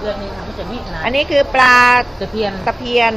เดือนหนึงค่ะมันจะมีขนาดอันนี้คือปลาตะเพียนตะเพียน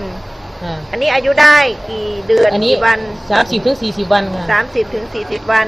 อ่าอันนี้อายุได้กี่เดือนอันนี้กี่วันสามสิบถึงสี่สิบวันค่ะสามสิบถึงสี่สิบวัน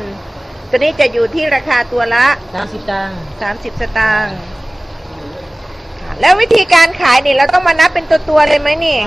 ตัวนี้จะอยู่ที่ราคาตัวละสามสิบตังค์สามสิบสตางค์ค่ะแล้ววิธีการขายนี่เราต้องมานับเป็นตัวตัวๆเลยไหมนี่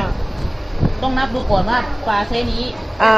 ต้องนับดูก่อนว่าปลาไซส์นี้อ่า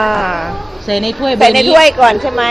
ใส่ในถ้วยเบอใส่ร์ในนี้ถ้วยก่อนใช่ไหม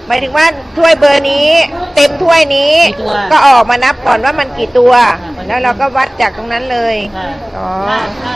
ห มายถึงว่าถ้วยเบอร์นี้ เต็มถ้วยนี้ กี่ตัวก็ออกมานับก่อนว่ามันกี่ตัวค่ะแล้วเราก็วัดจากตรงนั้นเลยค่ะอ๋อถ้าถ้า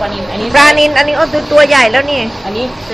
ปลานินอันนี้ปลานินอันนี้โอ้ตัวตัวใหญ่แล้วนี่ อันนี้เซ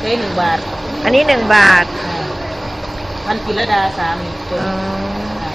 เซหนึ่งบาทอันนี้หนึ่งบาทอ่าพันกิรดาสามนี่ตัวอ๋อ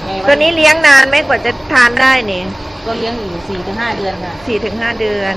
นี้าตัวนี้เลี้ยงนานไหมกว่าจะทานได้นี่ก็เลี้ยงอยู่สี่ถึงห้าเดือนค่ะ สี่ถึงห้าเดือน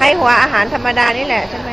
ให้หัวอาหารธรรมดานี่แหละใช่ไหม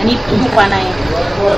อันนี้ลูกปลาใน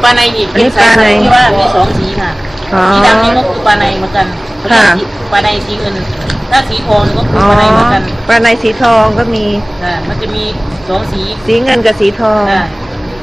ปลาในนี่อันนี้เป็นสายพันปลาในธุ์ที่ว่ามีสองสีค่ะอ๋อ สีดำนี่ก็คือปลาในเหมือนกันค่ะ ปลาในสีเงินถ้าสีทองนี่ก็คืออ๋อปลาในเหมือนกันปลาในสีทองก็มีค่ะมันจะมีสองสีสีเงินกับสีทองค่ะ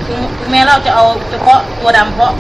ถึงแม้เราจะเอาเฉพาะตัวดำเพราะ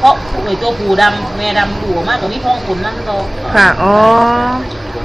เพราะหน่วยตัวผูดำแม่ดำผูมากกว่านี้ท้องขุนนั่นก็ค่ะอ๋อ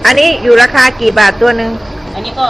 อันนี้อยู่ราคากี่บาทตัวหนึ่งอันนี้ก็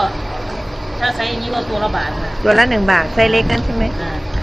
ถ้าไซส์นี้ก็ตัวละบาทค่ะตัวละหนึ่งบาทไซส์เล็กนั่นใช่ไหม อ่าอั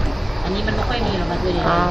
นนี้มันไม่ค่อยมีหรอกมันตัวใหญ่อ๋อ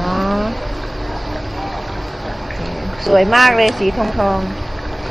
สวยมากเลยสีทองทอง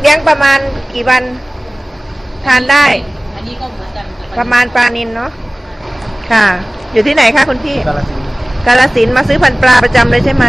เลี้ยงประมาณกี่วัน ทานได้ อันนี้ก็เหมือนกันประมาณปลานินเนาะค่ะ อยู่ที่ไหนคะคุณพี่ กาลสินธุ์กาลสินธุ์มาซื้อพันธุ์ปลาประจำเลยใช่ไหม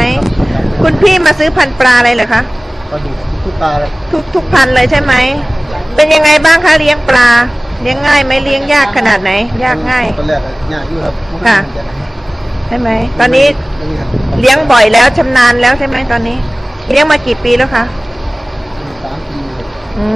คุณพี่มาซื้อพันธุ์ปลาอะไรเหรอคะก็ดูทุกปลาเลยทุกทุกพันธุ์เลยใช่ไหม เป็นยังไงบ้างคะเลี้ยงปลา เลี้ยงง่ายไหมเลี้ยงยากขนาดไหน ยากง่ายตอนแรกอะยากอยู่ครับค่ะใช่ไหม ตอนนี้เลี้ยงบ่อยแล้วชำนาญแล้วใช่ไหมตอนนี้ เลี้ยงมากี่ปีแล้วคะสามปีเลยอื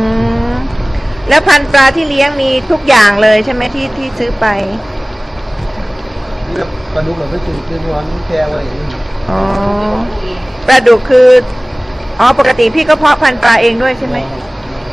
มแล้วพันธุ์ปลาที่เลี้ยงมีทุกอย่างเลยใช่ไหมที่ที่ซื้อไปนี่แบบปลาดุกเราไม่จุ่มคือร้อนแพรอะไรอย่างนี้อ๋อปลาดุกคืออ๋อปกติพี่ก็เพาะพันธุ์ปลาเองด้วยใช่ไหม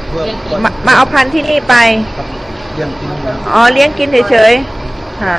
เพื่อมามาเอาพันธุ์ที่นี่ไปครับเลี้ยงกินนะอ๋อเลี้ยงกินเฉยๆค่ะ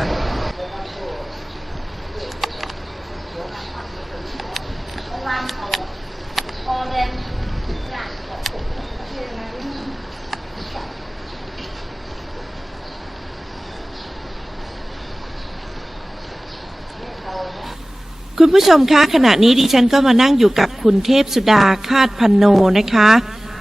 คุณผู้ชมคะขณะนี้ดิฉันก็มานั่งอยู่กับคุณเทพสุดาคาดพันโนนะคะ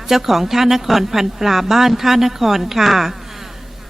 เจ้าของท่านครพันปลาบ้านท่านครค่ะ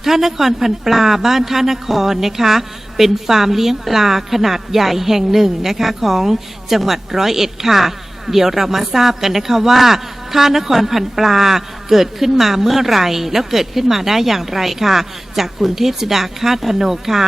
ท่านครพันปลาบ้านท่านครนะคะ เป็นฟาร์มเลี้ยงปลาขนาดใหญ่แห่งหนึ่งนะคะของจังหวัดร้อยเอ็ดค่ะ เดี๋ยวเรามาทราบกันนะคะว่าท่านครพันปลาเกิดขึ้นมาเมื่อไหร่ แล้วเกิดขึ้นมาได้อย่างไรค่ะ จากคุณเทพสุดาคาดพันโนค่ะ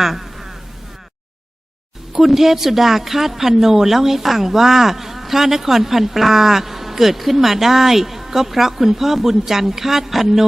คุณเทพสุดาคาดพันโนเล่าให้ฟังว่าท่านครพันปลาเกิดขึ้นมาได้ ก็เพราะคุณพ่อบุญจันทร์คาดพันโน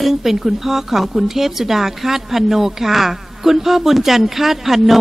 ซึ่งเป็นคุณพ่อของคุณเทพสุดาคาดพันโนค่ะ คุณพ่อบุญจันทร์คาดพันโน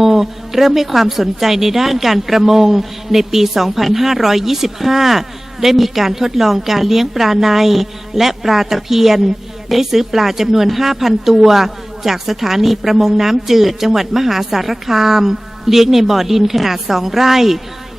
เริ่มให้ความสนใจในด้านการประมงในปี 2525 ได้มีการทดลองการเลี้ยงปลาใน และปลาตะเพียน ได้ซื้อปลาจำนวน 5,000 ตัว จากสถานีประมงน้ำจืดจังหวัดมหาสารคาม เลี้ยงในบ่อดินขนาดสองไร่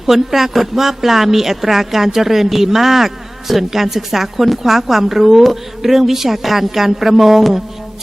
ผลปรากฏว่าปลามีอัตราการเจริญดีมาก ส่วนการศึกษาค้นคว้าความรู้ เรื่องวิชาการการประมง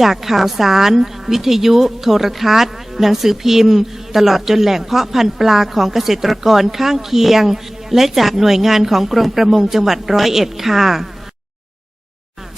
จากข่าวสาร วิทยุ โทรทัศน์ หนังสือพิมพ์ ตลอดจนแหล่งเพาะพันธุ์ปลาของเกษตรกรข้างเคียง และจากหน่วยงานของกรมประมงจังหวัดร้อยเอ็ดค่ะ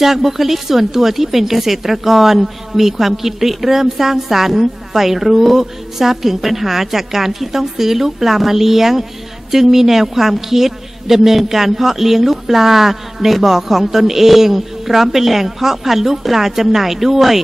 จากบุคลิกส่วนตัวที่เป็นเกษตรกร มีความคิดริเริ่มสร้างสรรค์ใฝ่รู้ ทราบถึงปัญหาจากการที่ต้องซื้อลูกปลามาเลี้ยง จึงมีแนวความคิดดำเนินการเพาะเลี้ยงลูกปลาในบ่อของตนเอง พร้อมเป็นแหล่งเพาะพันธุ์ลูกปลาจำหน่ายด้วย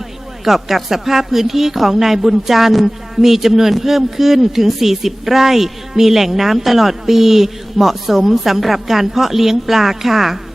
กอบกับสภาพพื้นที่ของนายบุญจันทร์ มีจำนวนเพิ่มขึ้นถึง 40 ไร่ มีแหล่งน้ำตลอดปี เหมาะสมสำหรับการเพาะเลี้ยงปลาค่ะ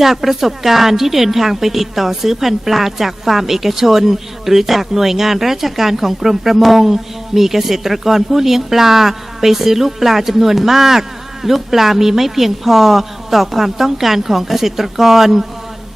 จากประสบการณ์ที่เดินทางไปติดต่อซื้อพันธุ์ปลาจากฟาร์มเอกชน หรือจากหน่วยงานราชการของกรมประมง มีเกษตรกรผู้เลี้ยงปลา ไปซื้อลูกปลาจำนวนมาก ลูกปลามีไม่เพียงพอต่อความต้องการของเกษตรกร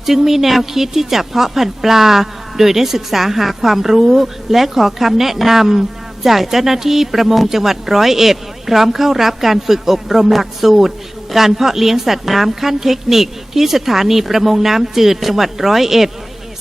จึงมีแนวคิดที่จะเพาะพันธุ์ปลา โดยได้ศึกษาหาความรู้และขอคำแนะนำจากเจ้าหน้าที่ประมงจังหวัดร้อยเอ็ดพร้อมเข้ารับการฝึกอบรมหลักสูตร การเพาะเลี้ยงสัตว์น้ำขั้นเทคนิคที่สถานีประมงน้ำจืดจังหวัดร้อยเอ็ด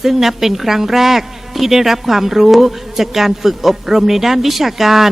ซึ่งนับเป็นครั้งแรกที่ได้รับความรู้จากการฝึกอบรมในด้านวิชาการ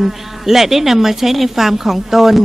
และได้นำมาใช้ในฟาร์มของตน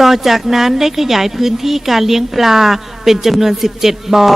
ต่อจากนั้นได้ขยายพื้นที่การเลี้ยงปลาเป็นจำนวน 17 บ่อ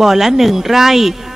บ่อละ1ไร่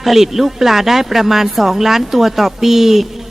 ผลิตลูกปลาได้ประมาณ 2 ล้านตัวต่อปี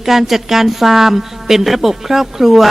การจัดการฟาร์มเป็นระบบครอบครัว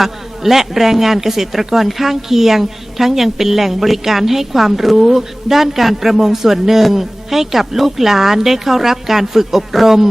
และแรงงานเกษตรกรข้างเคียง ทั้งยังเป็นแหล่งบริการให้ความรู้ ด้านการประมงส่วนหนึ่ง ให้กับลูกหลานได้เข้ารับการฝึกอบรม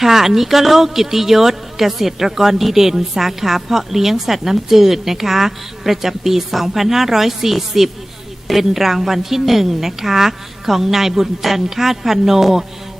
ค่ะอันนี้ก็โลกกิตติยศ เกษตรกรดีเด่น สาขาเพาะเลี้ยงสัตว์น้ำจืดนะคะ ประจำปี 2540 เป็นรางวัลที่หนึ่งนะคะ ของนายบุญจันทร์คาดพันโน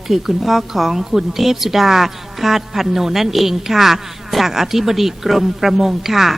คือคุณพ่อของคุณเทพสุดาคาดพันโนนั่นเองค่ะ จากอธิบดีกรมประมงค่ะ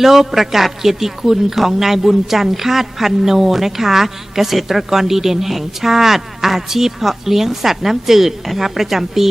โลกประกาศเกียรติคุณของนายบุญจันทร์คาดพันโนนะคะ เกษตรกรดีเด่นแห่งชาติ อาชีพเพาะเลี้ยงสัตว์น้ำจืดนะคะประจำปี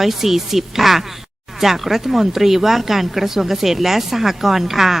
2540 ค่ะ จากรัฐมนตรีว่าการกระทรวงเกษตรและสหกรณ์ค่ะ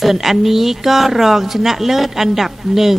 ส่วนอันนี้ก็รองชนะเลิศอันดับหนึ่ง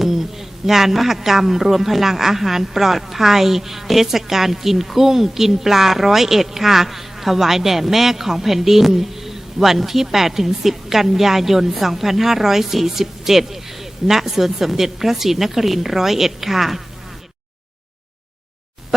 งานมหกรรมรวมพลังอาหารปลอดภัย เทศกาลกินกุ้ง กินปลาร้อยเอ็ดค่ะ ถวายแด่แม่ของแผ่นดิน วันที่8-10 กันยายน 2547 ณสวนสมเด็จพระศรีนครินทร์ร้อยเอ็ดค่ะ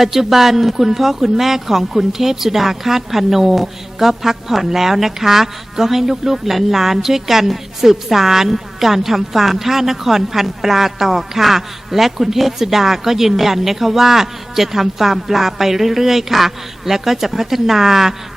ปัจจุบันคุณพ่อคุณแม่ของคุณเทพสุดาคาดพันโน ก็พักผ่อนแล้วนะคะ ก็ให้ลูกๆหลานๆช่วยกันสืบสาร การทำฟาร์มท่านครพันปลาต่อค่ะ และคุณเทพสุดาก็ยืนยันนะคะว่า จะทำฟาร์มปลาไปเรื่อยๆ ค่ะ แล้วก็จะพัฒนา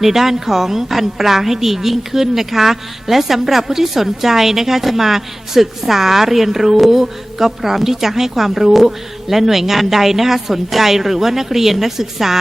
ในด้านของพันปลาให้ดียิ่งขึ้นนะคะ และสำหรับผู้ที่สนใจนะคะจะมาศึกษาเรียนรู้ ก็พร้อมที่จะให้ความรู้ และหน่วยงานใดนะคะสนใจหรือว่านักกเรียนนักศึกษา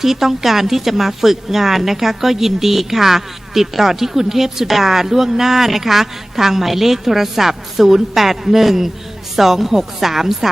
ที่ต้องการที่จะมาฝึกงานนะคะ ก็ยินดีค่ะ ติดต่อที่คุณเทพสุดาล่วงหน้านะคะ ทางหมายเลขโทรศัพท์ 081 263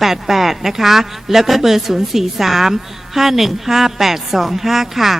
3388 นะคะ แล้วก็เบอร์ 043 515 825 ค่ะ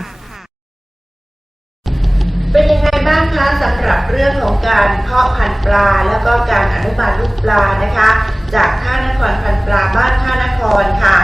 เป็นยังไงบ้างคะสำหรับเรื่องของการเพาะพันธุ์ปลา แล้วก็การอนุบาลลูกปลานะคะ จากท่านครพันธุ์ปลาบ้านท่านครค่ะ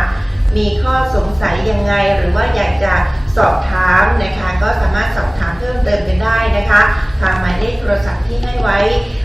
มีข้อสงสัยยังไง หรือว่าอยากจะสอบถามนะคะ ก็สามารถสอบถามเพิ่มเติมกันได้นะคะทางหมายเลขโทรศัพท์ที่ให้ไว้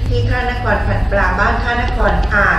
ที่ท่านครพันธุ์ปลาบ้านท่านครค่ะ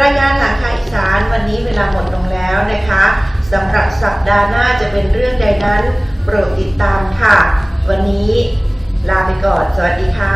รายงานหลังคาอีสานวันนี้เวลาหมดลงแล้วนะคะสำหรับสัปดาห์หน้าจะเป็นเรื่องใดนั้น โปรดติดตามค่ะ วันนี้ลาไปก่อน สวัสดีค่ะ